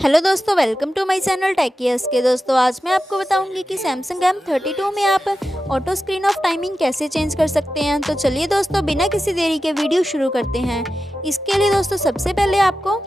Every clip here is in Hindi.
हेलो दोस्तों, welcome to my channel Techius के दोस्तों, आज मैं आपको बताऊँगी कि सैमसंग एम थर्टी टू में आप ऑटो स्क्रीन ऑफ़ टाइमिंग कैसे चेंज कर सकते हैं। तो चलिए दोस्तों, बिना किसी देरी के वीडियो शुरू करते हैं। इसके लिए दोस्तों, सबसे पहले आपको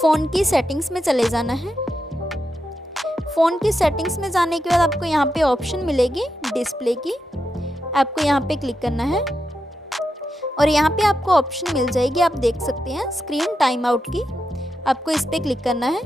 फ़ोन की सेटिंग्स में चले जाना है। फ़ोन की सेटिंग्स में जाने के बाद आपको यहाँ पर ऑप्शन मिलेगी डिस्प्ले की। आपको यहाँ पर क्लिक करना है। और यहाँ पे आपको ऑप्शन मिल जाएगी, आप देख सकते हैं स्क्रीन टाइम आउट की। आपको इस पर क्लिक करना है।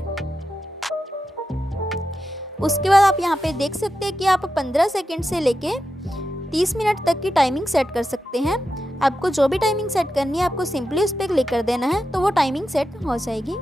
उसके बाद आप यहाँ पे देख सकते हैं कि आप 15 सेकंड से लेके 30 मिनट तक की टाइमिंग सेट कर सकते हैं। आपको जो भी टाइमिंग सेट करनी है, आपको सिंपली उस पर क्लिक कर देना है तो वो टाइमिंग सेट हो जाएगी।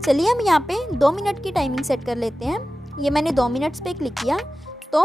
चलिए हम यहाँ पे दो मिनट की टाइमिंग सेट कर लेते हैं। ये मैंने दो मिनट्स पे क्लिक किया तो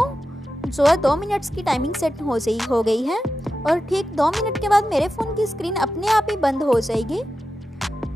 जो है दो मिनट्स की टाइमिंग सेट हो गई हो गई है। और ठीक दो मिनट के बाद मेरे फ़ोन की स्क्रीन अपने आप ही बंद हो जाएगी।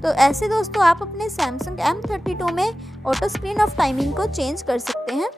तो ऐसे दोस्तों, आप अपने सैमसंग एम में ऑटो स्क्रीन ऑफ़ टाइमिंग को चेंज कर सकते हैं।